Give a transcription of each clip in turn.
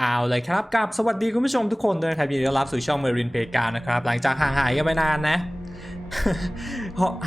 เอาเลยครับกับสวัสดีคุณผู้ชมทุกคนด้วยครับยินดีต้อนรับสู่ช่อง Marine p l a y g r o u n d นะครับ หลังจากห่างหายกันไปนานนะ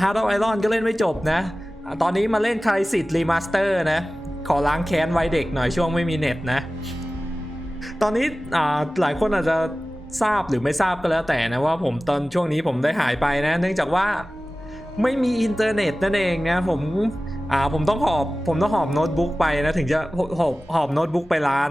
Heart of Iron ก็เล่นไม่จบนะ ตอนนี้มาเล่น Crisis Remaster นะ ขอล้างแค้นไว้เด็กหน่อยช่วงไม่มีเน็ตนะ ตอนนี้อ่าหลายคนอาจจะทราบหรือไม่ทราบก็แล้วแต่นะว่าผมตอนช่วงนี้ผมได้หายไปนะ เนื่องจากว่าไม่มีอินเทอร์เน็ตนั่นเองนะผม อ่าผมต้องหอบผมต้องหอบโน้ตบุ๊กไปนะถึงจะหอบหอบโน้ตบุ๊กไปร้าน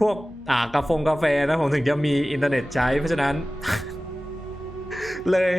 พวกอ่ากาแฟกาแฟนะผมถึงจะมีอินเทอร์เน็ตใช้ เพราะฉะนั้น เลย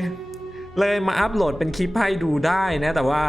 เลยมาอัปโหลดเป็นคลิปให้ดูได้นะ แต่ว่า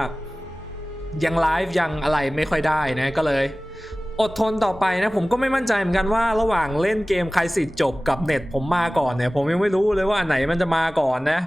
ยังไลฟ์ยังอะไรไม่ค่อยได้นะก็เลย อดทนต่อไปนะผมก็ไม่มั่นใจเหมือนกันว่าระหว่างเล่นเกมใครสิทธิ์จบกับเน็ตผมมาก่อนเนี่ยผมยังไม่รู้เลยว่าอันไหนมันจะมาก่อนนะ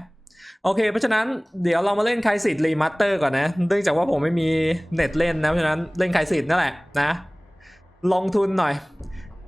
โอเค เพราะฉะนั้นเดี๋ยวเรามาเล่นใคสิทธิ์รีมาสเตอร์ก่อนนะ เนื่องจากว่าผมไม่มีเน็ตเล่นนะ เพราะฉะนั้นเล่นใคสิทธ์นั่นแหละนะ ลงทุนหน่อย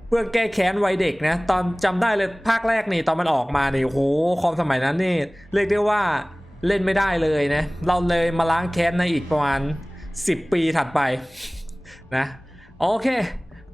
เพื่อแก้แค้นวัยเด็กนะ ตอนจำได้เลยภาคแรกนี่ตอนมันออกมานี่โอ้โหคอมสมัยนั้นนี่เรียกได้ว่าเล่นไม่ได้เลยนะ เราเลยมาล้างแค้นในอีกประมาณ 10 ปีถัดไปนะโอเค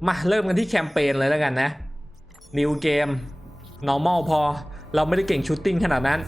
มาเริ่มกันที่แคมเปญเลยแล้วกันนะ New Game Normal พอ เราไม่ได้เก่งชูตติ้งขนาดนั้น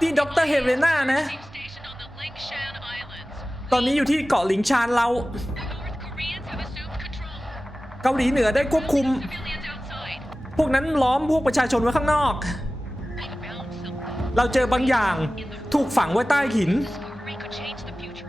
Rosenthal. นี่ดรเฮเลนานะ ตอนนี้อยู่ที่เกาะหลิงชานเรา เกาหลีเหนือได้ควบคุม พวกนั้นล้อมพวกประชาชนไว้ข้างนอก เราเจอบางอย่างถูกฝังไว้ใต้หิน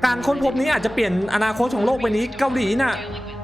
การค้นพบนี้อาจจะเปลี่ยนอนาคตของโลกใบนี้ เกาหลีน่ะ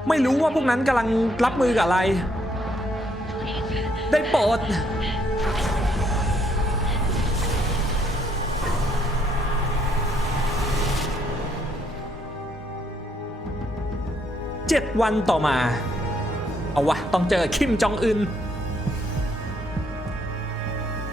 ไม่รู้ว่าพวกนั้นกำลังรับมือกับอะไร ได้โปรด เจ็ดวันต่อมา เอาวะ ต้องเจอคิมจองอึน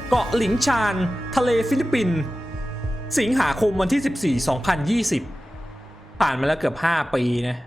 เกาะหลิงชาน ทะเลฟิลิปปินส์สิงหาคมวันที่ 14 2020 ผ่านมาแล้วเกือบ 5 ปีนะ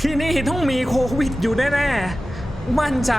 ที่นี่ต้องมีโควิดอยู่แน่ ๆ มั่นใจ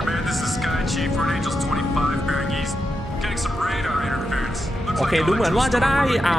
Command, this is Sky Chief for an Angels 25 bearing east. Getting some radar interference. Looks โอเค like ดูเหมือนว่าจะได้อ่า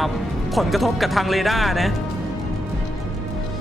ผลกระทบกับทางเรดาร์นะ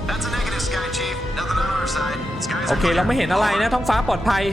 That's a negative, Sky Chief. Nothing on our side. Sky's โอเค เราไม่เห็นอะไรนะ ท้องฟ้าปลอดภัย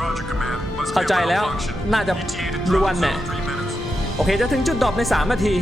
Roger, Command. Must เข้า be ใจ a แล้ว function. น่าจะ ETA to ร drop วนเนี่ย zone three minutes. โอเค จะถึงจุดดรอปใน 3 นาที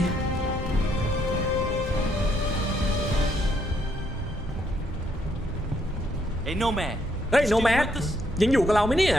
Hey, Nomad. เฮ้ย You โน still แมส with us? ยังอยู่กับเราไหมเนี่ย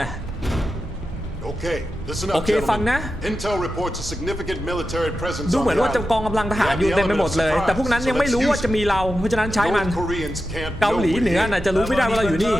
Okay, listen up, Okay, gentlemen. ฟังนะ Intel reports a significant military presence ดู on เหมือน the ว่าจะ island. กองกำลังทหารอยู่เต็มไปหมดเลย แต่พวกนั้นยังไม่รู้ว่าจะมีเรา เพราะฉะนั้นใช้มัน North Koreans can't เกา know หลี we're เหนือ here. น่ะจะรู้ไม่ได้ว่าเราอยู่นี่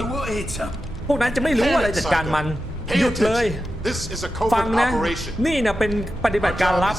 พวกนั้นจะไม่รู้อะไรจัดการมัน Pay หยุดเลย attention. This is a ฟัง covert นะ operation. นี่นะเป็นปฏิบัติการลับ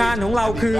งานของเราคือ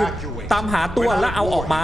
ตามหาตัวและเอาออกมา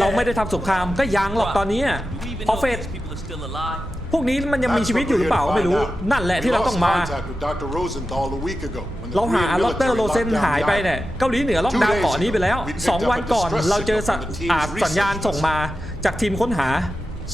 เราไม่ได้ทำสงครามก็ยังหรอกตอนนี้ Do we even พอ know เฟ if ส these people are still alive? พวกนี้มันยังมีชีวิตอยู่หรือเปล่าก็ไม่รู้ นั่นแหละที่เราต้องมา We lost contact with Dr. Rosenthal a week ago when the เราหา Korean ดร military โรเซน locked down หายไป the เนี่ย island. เกาหลีเหนือล็อกดาวน์เกาะนี้ไปแล้ว 2 วันก่อนเราเจอสะอ่าสัญญาณส่งมาจากทีมค้นหา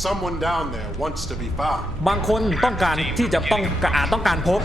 Someone down there wants to be found. บางคนต้องการที่จะต้องอาจต้องการพบ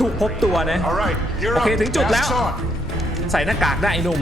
ถูกพบตัวนะ All right, gear โอ up. เคถึงจุดแล้ว Masks on. ใส่หน้ากากได้ไอ้หนุ่ม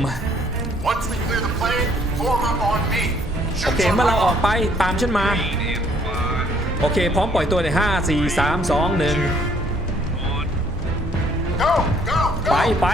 Once we clear the plane, form up on me. โอเคเมื่อเราออกไปตามฉันมา โอเค พร้อมปล่อยตัวในห้าสี่สามสองหนึ่ง Go, go, ไป go. ไป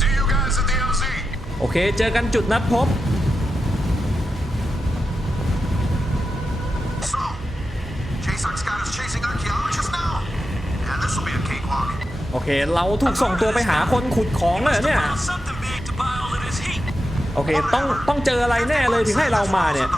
See you guys at the LZ. โอเค เจอกันจุดนัดพบ โอเค เราถูกส่งตัวไปหาคนขุดของเลยเนี่ย โอเค ต้องต้องเจออะไรแน่เลยถึงให้เรามาเนี่ย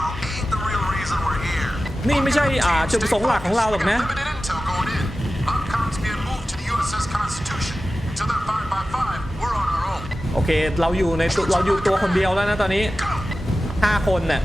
นี่ไม่ใช่อ่าจุดประสงค์หลักของเราหรอกนะ โอเค เราอยู่ในตัวเราอยู่ตัวคนเดียวแล้วนะตอนนี้ 5 คนเนี่ย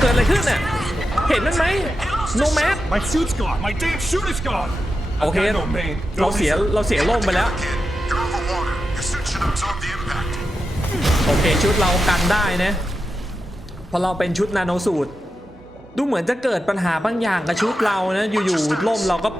เกิดอะไรขึ้นเนี่ยเห็นมั้ยไหมโนแมส My suit's gone. My damn suit is gone. โอเค เราเสีย เราเสียล่มไปแล้ว Kid, you're over water. Your suit should absorb the impact. โอเค ชุดเรากันได้นะ พอเราเป็นชุดนาโนสูตร ดูเหมือนจะเกิดปัญหาบางอย่างกับชุดเรานะ อยู่ๆล่มเราก็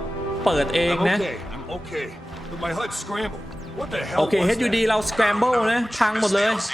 เปิดเอง I'm นะ okay. I'm okay. But my HUD scrambled. What the hell โอเค was HUD that? เรา scramble นะพังหมดเลย LZ,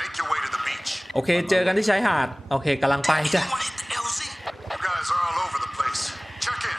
make your way to the beach. โอเค เจอกันที่ชายหาด โอเคกำลังไปจ้ะ You wanna hit the LZ? You guys are all over the place. Check in.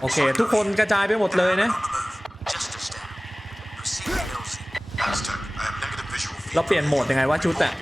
โอเค ทุกคนกระจายไปหมดเลยนะ On the move. Just a step. Proceed to LZ. Aztec, I have negative visual เรา feed. เปลี่ยนโหมดยังไงว่าชุดอะ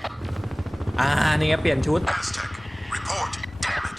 อ่า นี่ไงเปลี่ยนชุด Aztec, report. Damn it.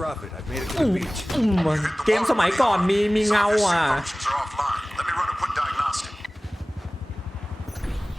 Prophet, I've made it to the beach. อืมเกมสมัยก่อนมีมีเงา Some of your อะ sync functions are offline. Let me run a quick diagnostic.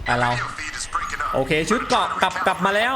แต่เรา Video feed is breaking up. โอเคชุดเกาะกลับกลับมาแล้ว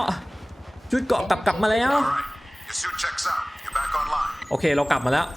ชุดเกาะกลับกลับมาแล้ว All right. Your suit checks out. You're back online. โอเคเรากลับมาแล้ว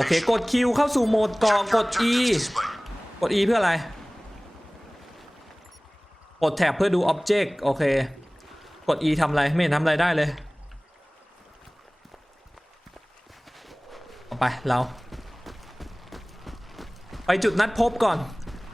โอเค location. กด Q เข้าสู่โหมดเกาะกด E กด E เพื่ออะไร กดแท็บเพื่อดู Object โอเค กด E ทำอะไร ไม่เห็นทำอะไรได้เลยเอาไปเรา ไปจุดนัดพบก่อน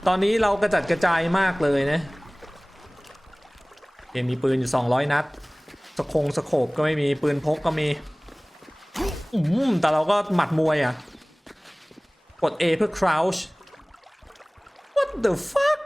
ตอนนี้เรากระจัดกระจายมากเลยนะเกมมีปืนอยู่ 200 นัดสคงสโคบก็ไม่มีปืนพกก็มี อืมแต่เราก็หมัดมวยอะ กด A เพื่อ crouch what the fuck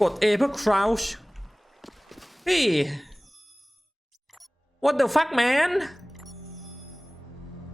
กด A เพื่อ crouch เฮ้ย what the fuck man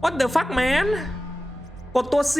what the fuck man กดตัว C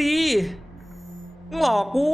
มึงหลอกกู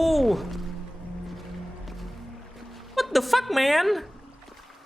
what the fuck man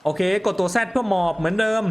โอเค กดตัว Z เพื่อหมอบเหมือนเดิม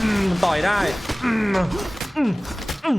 อืมต่อยได้อืมอืมอืม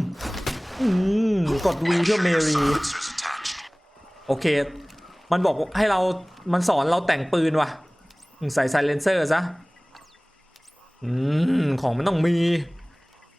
อืมกด V เพื่อเมรีโอเค มันบอกให้เรา มันสอนเราแต่งปืนว่ะ ใส่ไซเลนเซอร์ซะ อืม ของมันต้องมี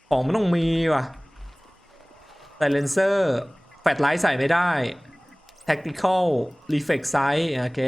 ของมันต้องมีว่ะ ไซเลนเซอร์ แฟลชไลท์ใส่ไม่ได้ tactical reflex sight โอเค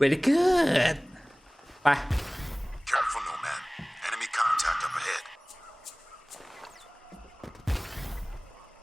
very good ไป Careful, Nomad. Enemy contact up ahead.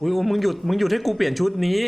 อุ้ยอุ๊ยมึงหยุดมึงหยุดให้กูเปลี่ยนชุดนี้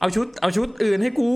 เอาชุดเอาชุดอื่นให้กู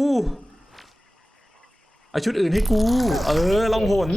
เอาชุดอื่นให้กู เออลองหน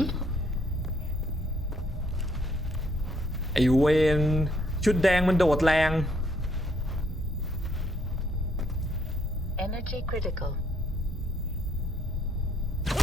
ไอเวนชุดแดงมันโดดแรง Energy critical.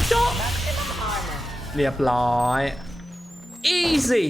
โจ๊ะ Maximum armor. เรียบร้อย easy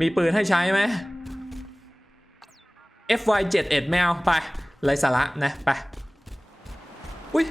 มีปืนให้ใช้ไหม FY71 ไม่เอาไปไรสาระนะ ไป อุ้ย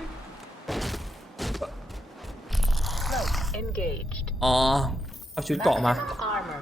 Smoke engaged. อ๋อ เอาชุดเกาะมา Maximum armor.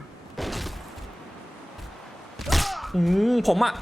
อืมผมอะ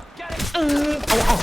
อืมเอาเอา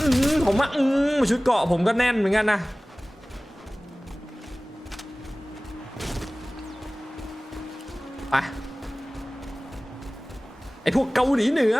อืมผมอะอืมชุดเกาะผมก็แน่นเหมือนกันนะไปไอพวกเกาหลีเหนือ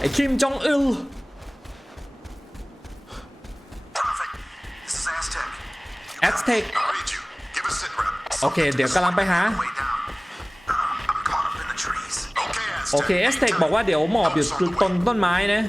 ไอคิมจองอึล Prophet, this is Aztec. You Aztec. I read you. Give a sit rep. โอเค เดี๋ยวกำลังไปหา Way down. I'm caught up in the trees. Okay, Aztec. โอเคเอสเทคบอกว่าเดี๋ยวหมอบอยู่ต้นต้นไม้นะ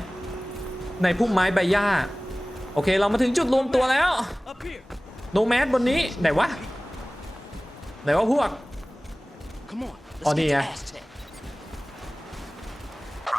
ในพุ่มไม้ใบหญ้า โอเค เรามาถึงจุดรวมตัวแล้ว Up here. โนแมสบนนี้ ไหนวะ ไหนวะพวก Come on. Let's Oh, get to yeah. Aztec.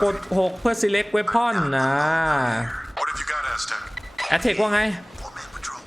กด 6 เพื่อ select weapon นะ What have you got, Aztec? แอตเทคว่าไง Four-man patrol.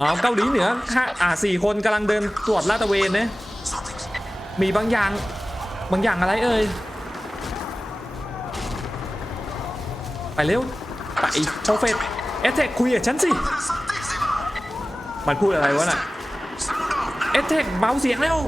อ๋อเกาหลีเหนือห้าอ่าสี่คนกำลังเดินตรวจลาดตระเวนนะ Something's มีบางอย่างบางอย่างอะไรเอ่ยไปเร็วไปโปรเฟตแอตเทคคุยกับฉันสิ something. มันพูดอะไรวะน่ะ Sound off. แอตเทคเบาเสียงเร็ว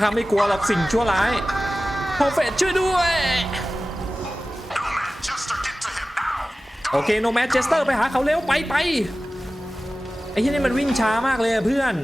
ข้าไม่กลัวหรอกสิ่งชั่วร้ายโปรเฟตช่วยด้วย โอเคโนแม d เจสเตอร์ไปหาเขาเร็วไปไปไอ้ที่นี่มันวิ่งช้ามากเลยเพื่อน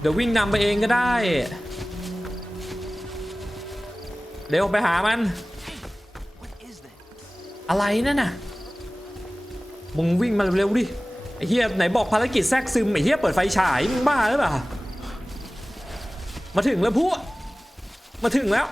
เดี๋ยววิ่งนำไปเองก็ได้ เร็วไปหามัน อะไรนั่นน่ะ มึงวิ่งมาเร็วดิ ไอ้เฮียไหนบอกภารกิจแทรกซึมไอ้เฮียเปิดไฟฉายมึงบ้าหรือเปล่า มาถึงแล้วพวกมาถึงแล้ว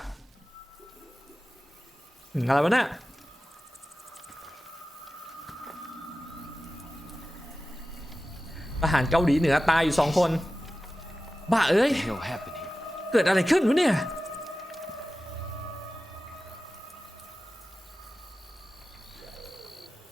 ถึงอะไรวะเนี่ยทหารเกาหลีเหนือตายอยู่สองคน บ้าเอ้ย What the hell happened here? เกิดอะไรขึ้นวะเนี่ย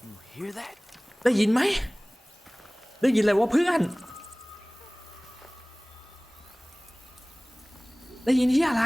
You hear that? ได้ยินไหม ได้ยินอะไรวะเพื่อน ได้ยินที่อะไร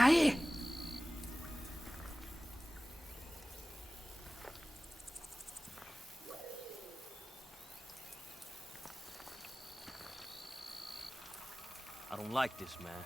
I don't like this, man.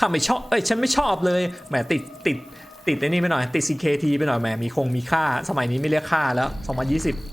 ข้าไม่ชอบ เอ้ย ฉันไม่ชอบเลย แหม ติด ติด ติดไอ้นี่ไปหน่อย ติด CKT ไปหน่อย แหม มีคงมีค่า สมัยนี้ไม่เรียกค่าแล้ว 2020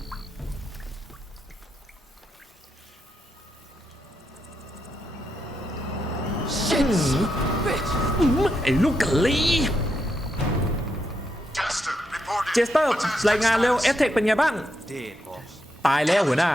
ร์รายงานเร็วเอสเทคเป็นไงบ้าง Dead, boss. ตายแล้วหัวหน้า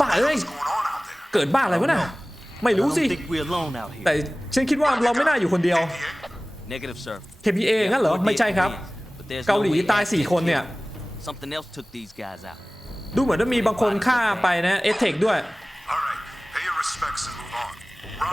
บ้าเอ้ย What's going on out there? เกิดบ้าอะไรวะน่ะไม่ I รู้ don't สิ think we're alone out here. แต่ฉันคิดว่าเราไม่น่าอยู่คนเดียว Negative, sir. KPA งั้นเหรอ We're ไม่ dead ใช่ครับ men, but there's no เกาหลี way ตาย Aztec 4คนเนี่ย killed. Something else took these guys out. ดูเหมือนว่ามีบางคนฆ่าไปนะเอสเทคด้วย All right, pay your respects and move on.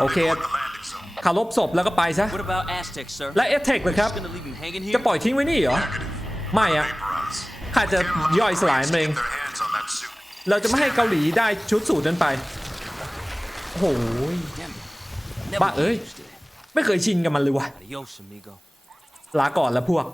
Okay. Rendezvous at the landing zone. คารพศพแล้วก็ไปซะ What about Aztec, sir? และเอสเทคเลยครับ Just gonna leave him hanging จะ here? ปล่อยทิ้งไว้นี่เหรอ ไม่อะ Vaporize. ข้าจะ Can't allow ย่อยสลายมันเอง Koreans to get their hands on that suit. เราจะไม่ให้เกาหลีได้ชุดสูตรนั้นไปโอ้โห Damn it. Never Ba- ơi. used it. ไม่เคยชินกับมันเลยว่ะ Adios, amigo. ลาก่อนแล้วพวก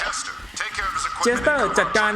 Jester, take care of his เจ equipment. สเตอร์จัดการ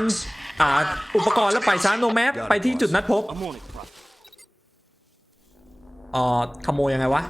อ่าอุปกรณ์แล้วไปซะโนแมสไปที่จุดนัดพบ I'm on it, Prophet. อ๋อขโมยยังไงวะ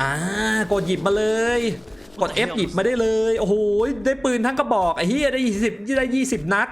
อ่ากดหยิบมาเลย กด F หยิบมาได้เลย โอ้โห ได้ปืนทั้งกระบอกไอ้เหี้ยได้ยี่สิบได้ยี่สิบนัด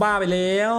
บ้าไปแล้ว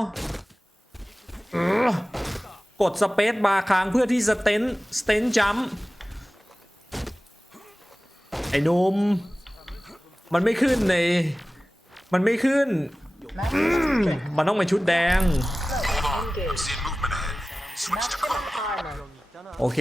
อื้อกดสเปซบาร์ค้างเพื่อที่สเตนสเตนจัมไอ้หนุ่มมันไม่ขึ้นใน มันไม่ขึ้น Maximum มันต้องเป็นชุดแดง engaged. Seeing movement ahead. Switch to Maximum close. armor. โอเค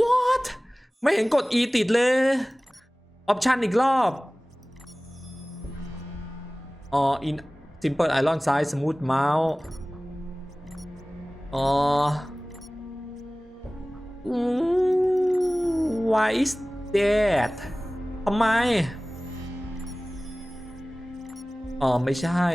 what ไม่เห็นกด E ติดเลย ออปชันอีกรอบ อ๋อ in simple iron size smooth mouse อ๋อ why is that ทำไม อ๋อ ไม่ใช่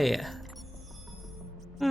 อื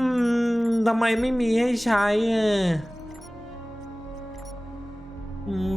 ม ทำไมไม่มีให้ใช้อะ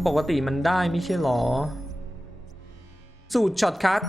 ปกติมันได้ไม่ใช่หรอ สูตรช็อตคัท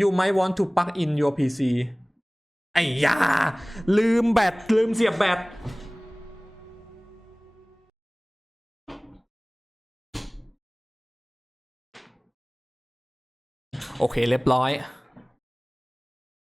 you might want to plug in your PC ไอ้ยา ลืมแบต ลืมเสียบแบต โอเคเรียบร้อย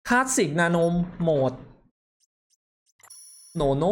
คลาสสิกนาโนโหมด โนโน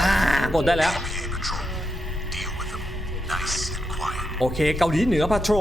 อ่ากดได้แล้ว PA patrol. Deal with them. Nice and quiet. โอเค เกาหลีเหนือพาโทร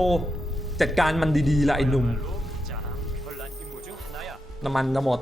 จัดการมันดีๆละไอ้หนุ่ม น้ำมันจะหมด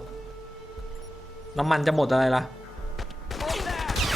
น้ำมันจะหมดอะไรล่ะ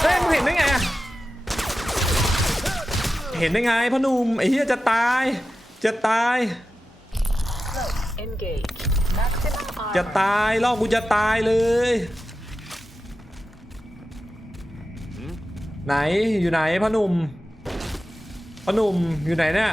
เฮ้ยมึงเห็นได้ไงอะเห็นได้ไงพ่อหนุ่มไอ้เหี้ยจะตาย จะตาย Engaged. Maximum จะ armor. ตายล่อกูจะตายเลย ไหนอยู่ไหนพ่อหนุ่มพ่อหนุ่มอยู่ไหนเนี่ย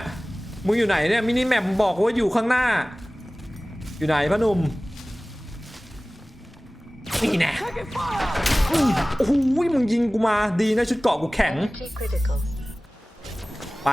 มึงอยู่ไหนเนี่ยมินิแมปบอกว่าอยู่ข้างหน้า อยู่ไหนพ่อหนุ่มนี่น่อืมโอ้โหมึงยิงกูมาดีนะชุดเกราะกูแข็งไป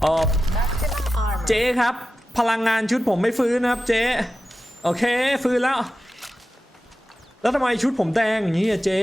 เออเจ๊ครับ พลังงานชุดผมไม่ฟื้นนะครับเจ๊โอเค ฟื้นแล้ว แล้วทำไมชุดผมแดงอย่างนี้อะเจ๊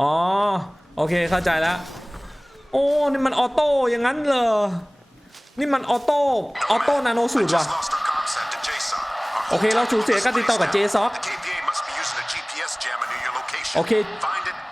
อ๋อโอเคเข้าใจแล้ว โอ้นี่มันออโต้อย่างนั้นเหรอ นี่มันออโต้ออโต้นาโนสูตรว่ะ โอเคเราสูญเสียการติดต่อกับ JSOC The KPA must be using a GPS jammer near your location. โอเค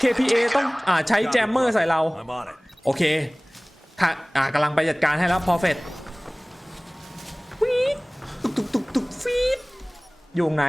KPA ต้องอ่าใช้แจมเมอร์ใส่เรา โอเคอ่ากำลังไปจัดการให้แล้วพอเฟตฟีดตุกตุกตุกตุกฟีด อยู่ตรงไหน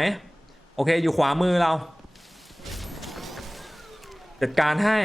โอเค อยู่ขวามือเรา จัดการให้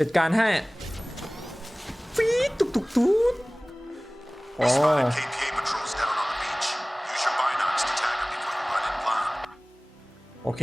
จัดการให้ฟีดตุกตุกตุกโอ้ Spotted KPA patrols down on the beach. Use your binocs to tag them before you run in blind. โอเค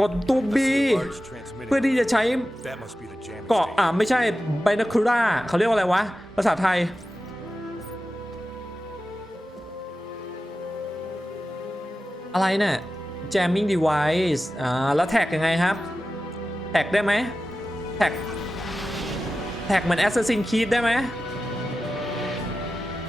กดตัว B Large transmitting. เพื่อที่จะใช้ That must be the jamming เกาะ station. อ่าไม่ใช่ไบนาคูล่าเขาเรียกว่าอะไรวะ ภาษาไทย อะไรเนี่ย jamming device อ่า แล้วแท็กยังไงครับ แท็กได้ไหมแท็ก แท็กเหมือน Assassin's Creed ได้ไหม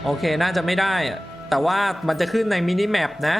โอเค น่าจะไม่ได้อะแต่ว่ามันจะขึ้นในมินิแมปนะ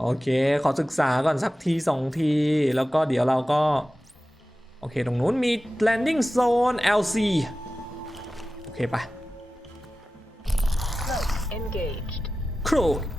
โอเค ขอศึกษาก่อนสักทีสองที แล้วก็เดี๋ยวเราก็ โอเค ตรงนู้นมี landing zone LC โอเคไป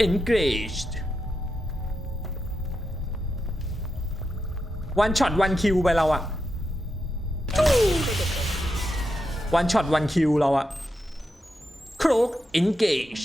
Engaged. วันช็อตวันคิวไปเราอะวันช็อตวันคิวเราอะครกเอนเกจ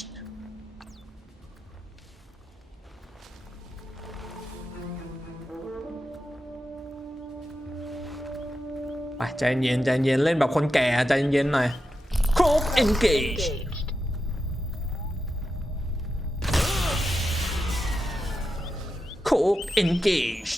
ไปใจเย็นใจเย็นเล่นแบบคนแก่ใจเย็นหน่อยครบ engage ครบ engage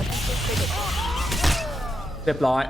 Energy critical. เรียบร้อย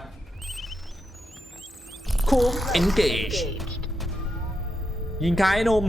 Cook engaged Engaged. ยิงคายหนุ่ม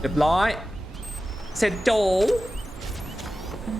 เรียบร้อย เสร็จโจ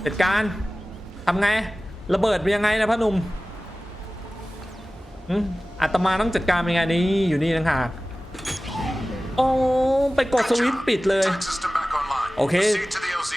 จัดการทำไง ระเบิดเป็นยังไงนะพ่อหนุ่มหึอาตมาต้องจัดการเป็นไงนี่อยู่นี่ต่างหากโอ้ไปกดสวิตช์ปิดเลย Tag system back online. Okay. Proceed to the LZ.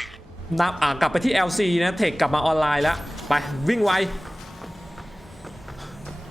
นับอ่ากลับไปที่ LC นะเทคกลับมาออนไลน์แล้ว ไปวิ่งไว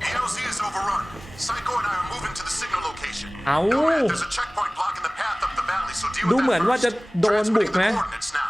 The LZ is overrun. Psycho and I are moving to the signal location. Ow. Nomad, there's a checkpoint blocking the path up the valley, so deal ดู with เหมื that อนว่า first. จะโดนบุก Transmitting the นะ coordinates now.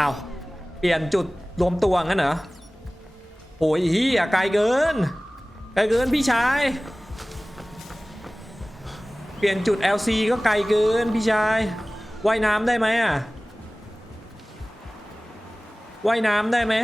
อ้าวเปลี่ยนจุดรวมตัวงั้นเหรอโอ้ยเฮียไกลเกินไกลเกินพี่ชาย เปลี่ยนจุด LC ก็ไกลเกินพี่ชาย ว่ายน้ำได้ไหมอะว่ายน้ำได้ไหม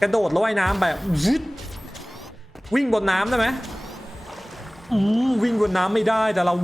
กระโดดแล้วว่ายน้ำแบบวิ่งบนน้ำได้ไหมอืมวิ่งบนน้ำไม่ได้แต่เรา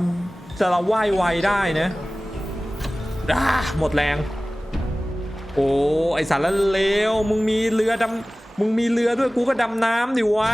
แต่เราว่ายไวได้นะอ่าหมดแรง โอ้ไอสารเลวมึงมีเรือดำมึงมีเรือด้วยกูก็ดำน้ำดิวะ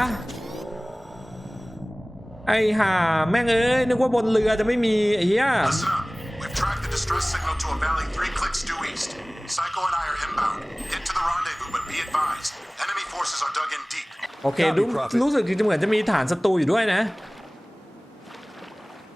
ไอห่าแม่งเอ้ยนึกว่าบนเรือจะไม่มีไอ้เหี้ย Listen up. We've tracked the distress signal to a valley three clicks due east. Psycho and I are inbound. Get to the rendezvous, but be advised. Enemy forces are dug in deep. โอเคดูรู้สึกจะเหมือนจะมีฐานศัตรูอยู่ด้วยนะ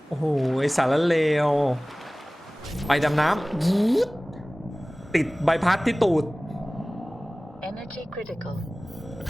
โอ้โห ไอสารเลว ไปดำน้ำวูดติดใบพัดที่ตูด Energy critical.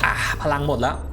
อ่าพลังหมดแล้ว Nomad.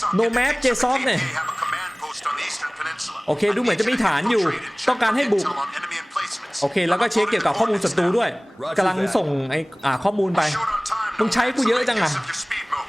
JSOC Nomad, indicates that the JSOC เนี่ย KPA have a command post on the eastern peninsula. โอเค ดูเหมือนจะมีฐานอยู่ ต้องการให้บุก Intel on enemy emplacements. โอเค แล้วก็เช็คเกี่ยวกับข้อมูลศัตรูด้วยกำลังส่งไออ่าข้อมูลไป Short on time, มึงใช้กูเยอะจังอะ Nomad, so make use of your speed mode.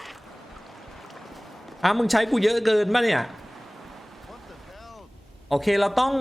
อะมึงใช้กูเยอะเกินป่ะเนี่ย โอเค เราต้อง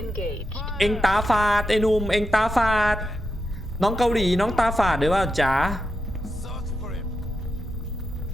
Engaged. เองตาฝาดไอ้หนุ่มเองตาฝาด น้องเกาหลีน้องตาฝาดหรือว่าจ๋า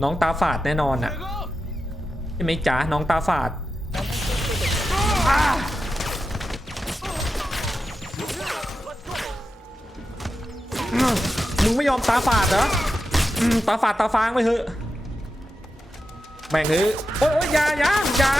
น้องตาฝาดแน่นอนอะใช่ไหมจ๋าน้องตาฝาดมึงไม่ยอมตาฝาดเหรอตาฝาดตาฟางไปเถอะแม่งเฮ้ยโอ้ยโอ้ยยายาอยา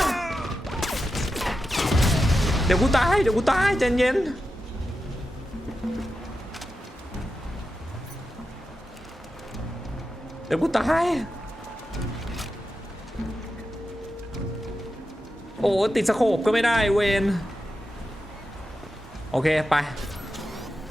เดี๋ยวกูตายเดี๋ยวกูตายใจเย็นเดี๋ยวกูตาย โอ้ติดสโคปก็ไม่ได้เวนโอเคไป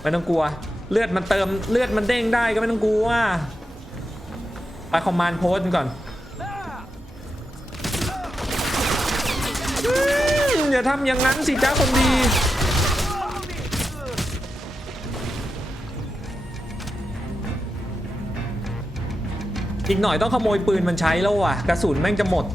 ไม่ต้องกลัว เลือดมันเติมเลือดมันเด้งได้ก็ไม่ต้องกลัวไปคอมมานด์โพสก่อนอย่าทำอย่างนั้นสิจ้าคนดีอีกหน่อยต้องขโมยปืนมันใช้แล้วว่ะ กระสุนแม่งจะหมด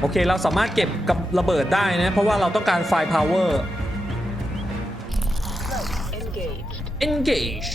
โอเคเราสามารถเก็บกับระเบิดได้นะ เพราะว่าเราต้องการไฟพาวเวอร์ Engaged. engage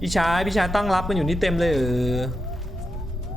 พี่ชายพี่ชายตั้งรับกันอยู่นี่เต็มเลยเออ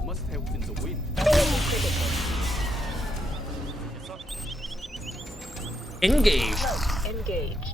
Must have been the wind. engage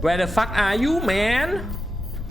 where the fuck are you man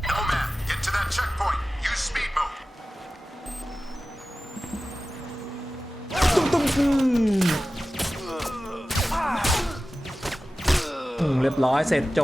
Nomad, get to that checkpoint. Use speed mode. ตุ้มตุ้มอืมอืมเรียบร้อยเสร็จโจ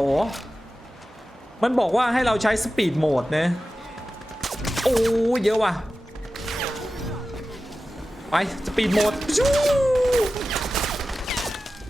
มันบอกว่าให้เราใช้สปีดโหมดนะ โอ้เยอะว่ะ ไป สปีดโหมดชู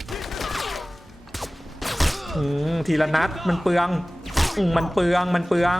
อืม ทีละนัดมันเปลืองอืมมันเปลืองมันเปลือง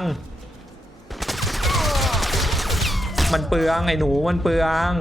มันเปลืองไอ้หนูมันเปลือง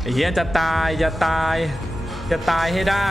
ไอ้เหี้ยจะตายจะตาย จะตายให้ได้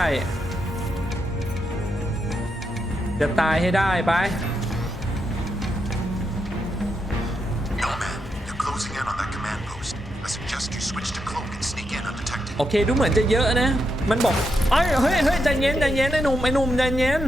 จะตายให้ได้ไป Nomad, you're closing in on that command post. I suggest you switch to cloak and sneak in undetected. โอเค ดูเหมือนจะเยอะนะ มันบอก เอ้ยเฮ้ยเฮ้ยใจเย็นใจเย็นไอ้หนุ่มไอ้หนุ่มใจเย็น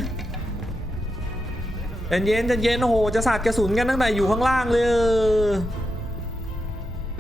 ใจเย็นใจเย็นโอ้โหจะสาดกระสุนกันตั้งแต่อยู่ข้างล่างเลย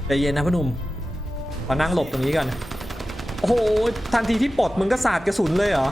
ใจเย็นนะพ่อหนุ่มมานั่งหลบตรงนี้กันโอ้โหทันทีที่ปลดมึงก็สาดกระสุนเลยเหรอ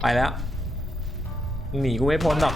ไปแล้วหนีกูไม่พ้นหรอก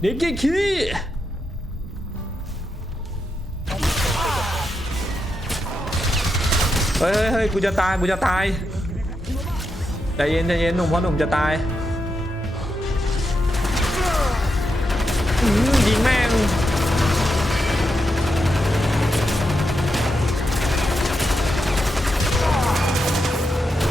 เด็กกี้ เฮ้ยเฮ้ยกูจะตายกูจะตายใจเย็นใจเย็นหนุ่มเพราะหนุ่มจะตายยิงแม่ง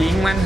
ยิงมัน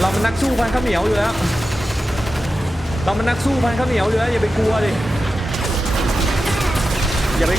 เรามันนักสู้พันข้าวเหนียวอยู่แล้ว เรามันนักสู้พันข้าวเหนียวอยู่แล้วอย่าไปกลัวดิ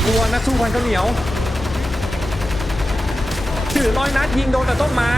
กลัวนักสู้พันข้าวเหนียวถือร้อยนัดยิงโดนแต่ต้นไม้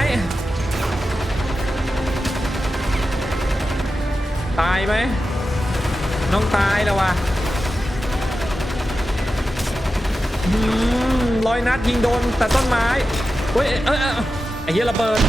ตายไหมน้องตายแล้ววะอืมร้อยนัดยิงโดนแต่ต้นไม้เฮ้ยเอยเอยไอ้เหี้ยระเบิด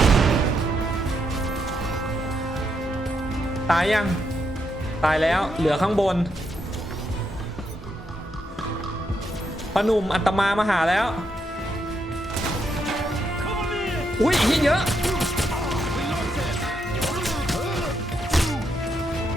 ตายยัง ตายแล้วเหลือข้างบน พนุ่มอัตมามาหาแล้ว อุ้ยเฮียเยอะ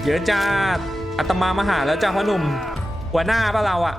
เยอะจ้าอัตมามาหาแล้วจ้าพ่อหนุ่ม หัวหน้าปะเราอะ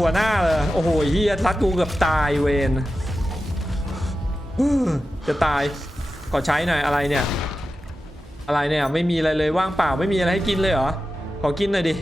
หัวหน้าเลยโอ้โหเฮียทัดกูเกือบตายเวนจะตายขอใช้หน่อยอะไรเนี่ย อะไรเนี่ย ไม่มีอะไรเลยว่างเปล่าไม่มีอะไรให้กินเลยเหรอขอกินหน่อยดิ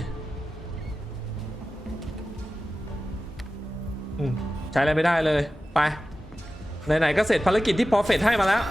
อืมใช้อะไรไม่ได้เลยไปไหนๆก็เสร็จภารกิจที่พอเฟตให้มาแล้ว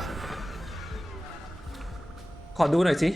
ขอดูหน่อยสิ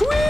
ทุย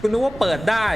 คุณนึกว่าเปิดได้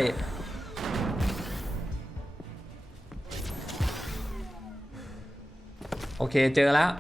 โอเคเจอแล้ว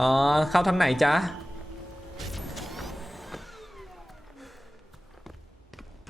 อ๋อ เข้าทางไหนจ๊ะ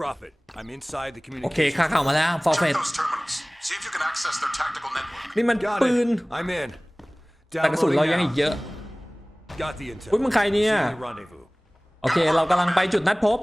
Prophet, I'm inside the โอเค communication. ค่าเข้ามาแล้วฟอร์เฟ Check ต those terminals. See if you can access their tactical network. นี่มัน Got ปืน it. I'm in. แต่กระสุนเรายังอีก Downloading เยอะ now. Got the intel. อุ๊ยมึงใครเนี่ย See you at rendezvous. โอเค เรากำลังไปจุดนัดพบ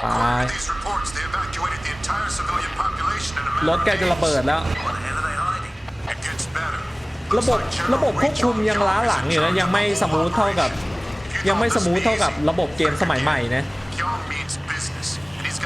ไป According to these reports, they evacuated the entire civilian population in a matter ร of ถใกล้จะระเบิดแล้ว What the hell are they hiding? It gets better. ระบบระบบควบคุมยังล้าหลังอยู่นะยังไม่สมูทเท่ากับ ยังไม่สมูทเท่ากับระบบเกมสมัยใหม่นะ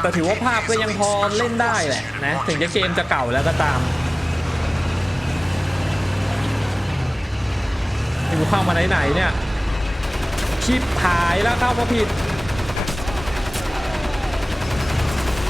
แต่ถือว่าภาพก็ยังพอเล่นได้แหละนะถึงจะเกมจะเก่าแล้วก็ตามกูเข้ามาไหนๆเนี่ยชิบหายแล้วเข้ามาผิด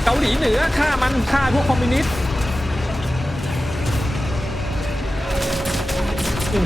เกาหลีเหนือฆ่ามันฆ่าพวกคอมมิวนิสต์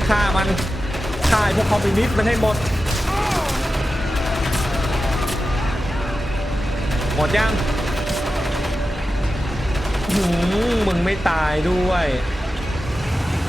ฆ่ามันฆ่าพวกคอมมิวนิสต์มันให้หมด หมดยังหืมมึงไม่ตายด้วย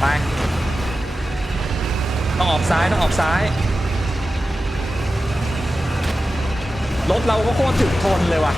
ไป ต้องออกซ้าย ต้องออกซ้าย รถเราก็โคตรถึกทนเลยว่ะ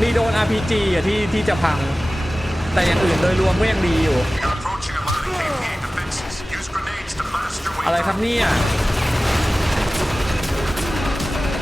มีโดน RPG อะที่ที่จะพัง แต่อย่างอื่นโดยรวมก็ยังดีอยู่ You're approaching a line of KPA defenses. Use grenades to blast your way อะไรครับเนี่ย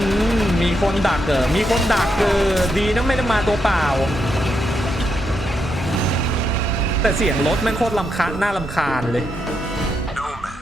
อืมมีคนดักเออมีคนดักเออดีนะไม่ได้มาตัวเปล่า แต่เสียงรถแม่งโคตรลำคาญน่าลำคาญเลย Nomad.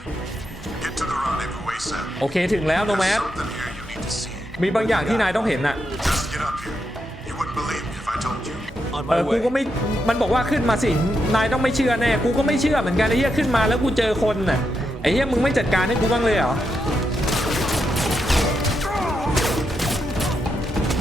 Get to the rendezvous ASAP. โอเคถึงแล้วโนแม There's ส something here you need to see. มีบางอย่างที่นายต้องเห็นน่ะ Just get up here. You wouldn't believe me if I told you. On เอ my อกู way. ก็ไม่ มันบอกว่าขึ้นมาสิ นายต้องไม่เชื่อแน่ กูก็ไม่เชื่อเหมือนกันไอ้เหี้ยขึ้นมาแล้วกูเจอคนน่ะ ไอ้เหี้ยมึงไม่จัดการให้กูบ้างเลยเหรอ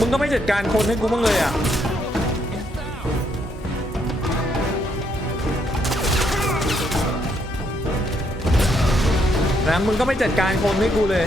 มึงก็ไม่จัดการคนให้กูบ้างเลยอะนะมึงก็ไม่จัดการคนให้กูเลย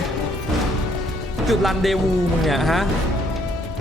จุดรันเดวูมึงเนี่ยฮะ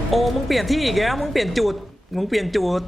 โอ้มึงเปลี่ยนที่อีกแล้วมึงเปลี่ยนจุด มึงเปลี่ยนจุด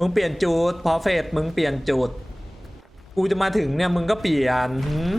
มึงเปลี่ยนจุดพอเฟสมึงเปลี่ยนจุด กูจะมาถึงเนี่ยมึงก็เปลี่ยนหืม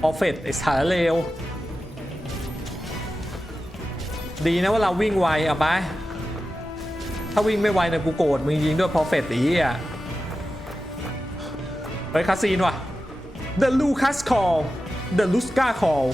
พอเฟสไอ้สารเลว ดีนะว่าเราวิ่งไวเอาไป ถ้าวิ่งไม่ไวเนี่ยกูโกรธมึงยิงด้วยพอเฟสอีอะเฮ้ยคาซีนว่ะ The Lucas Call The Luska Call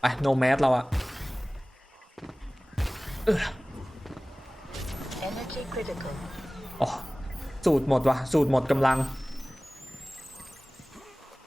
ไป no mad เราอะ Energy critical. อ๋อสูตรหมดว่ะ สูตรหมดกำลัง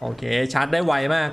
โอเค ชาร์จได้ไวมาก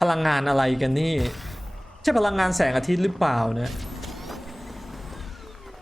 พลังงานอะไรกันนี่ ใช่พลังงานแสงอาทิตย์หรือเปล่าเนี่ย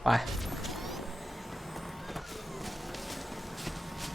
ไป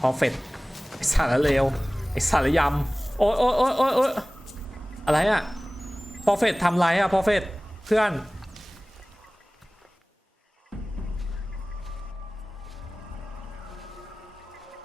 พอเฟตไอสารเลวไอสารยำ โอ๊ยโอ๊ยโอ๊ยโอ๊ยโอ๊ยอะไรอะพอเฟตทำไรอะพอเฟตเพื่อน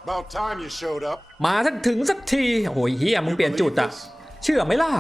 About time you showed up. มาสักถึงสักที โอ้ยเฮียมึงเปลี่ยนจุดอะ เชื่อไหมล่ะ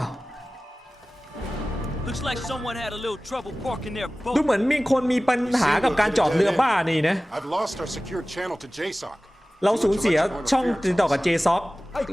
Looks like someone had a little trouble parking their ดู boat. เหมือนมีคนมีปัญหากับการจอดเรือบ้านี่นะ I've lost our secure channel to JSOC. เราสูญเสียช่องติดต่อกับ JSOC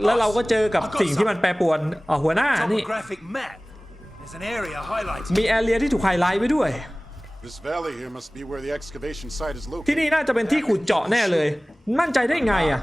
แล้วเราก็เจอกับสิ่งที่มันแปรปรวนอะหัวหน้านี่ Topographic map. There's an area highlighted. มีแอเรียที่ถูกไฮไลท์ไว้ด้วย This valley here must be where the excavation site is ที่ located. นี่น่าจะเป็นที่ขุดเจาะแน่เลย มั่นใจได้ไงอะ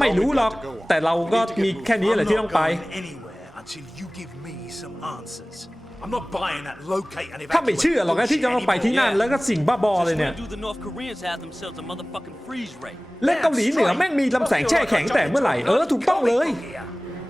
ไม่รู้หรอก แต่เราก็มีแค่นี้แหละที่ต้องไป anywhere until you give me some answers. I'm not buying that locate and ถ้าไม่เชื่อหรอกนะที่จะต้องไปที่นั่นแล้วก็สิ่งบ้าบอเลย Just เนี่ย when do the North Koreans have themselves a motherfucking freeze ray? เล่นเกาหลีเหนือแม่งมีลำแสงแช่แข็งแต่เมื่อไหร่เออถูกต้องเลย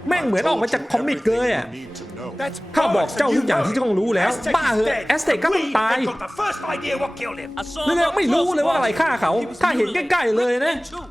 แม่งเหมือนออกมาจากคอมิกเลยอะ You need to know. ข้าบอกเจ้าทุกอย่างที่ต้องรู้แล้วบ้าเหอะแอสเตกก็ต้องตาย got the first idea what killed him. I saw เรื่อง him ไม่ up รู้ close, เลยว่า boss. อะไรฆ่าเขา He was ข้าเห็น mutilated ใกล้ๆเลยนะ too.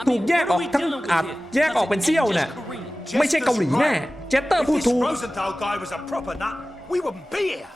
I ถูก mean, แยก what อ are อก we ทั้ง dealing with อาจ here? แยกออกเป็นเซี่ยวเนี่ย Just Korean. ไม่ใช่เกาหลีแน่ เจสเตอร์ If พูด this ถูก Rosenthal guy was a proper nut, we wouldn't be here.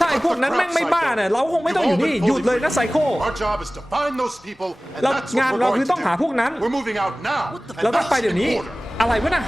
ถ้าไอ้พวกนั้นแม่งไม่บ้าเนี่ยเราคงไม่ต้องอยู่นี่หยุดเลยนะไซโค Our job is to find those people, and เรา that's what งาน we're เรา going คือ to ต้องหา do. พวกนั้น We're moving out now. and เราต้องไป that's เดี๋ยว in นี้ order. อะไรวะน่ะ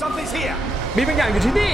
Something's here. มีบางอย่างอยู่ที่นี่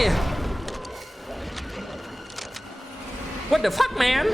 What the fuck man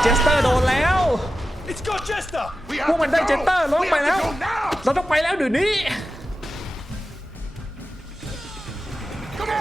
เจสเตอร์โดนแล้ว It's got Jester. We พวก have มัน to ได้เจ go. สเตอร์เราต้อ We งไป have แล้ว to go now. เราต้องไปแล้วเดี๋ยวนี้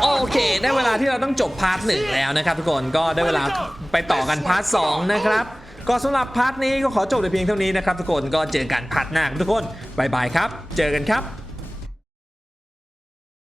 โอเค ได้เวลาที่เราต้องจบพาร์ทหนึ่งแล้วนะครับทุกคนก็ได้เวลาไปต่อกันพาร์ทสองนะครับ ก็สำหรับพาร์ทนี้ก็ขอจบแต่เพียงเท่านี้นะครับทุกคนก็เจอกันพาร์ทหน้าครับทุกคนบายบายครับ เจอกันครับ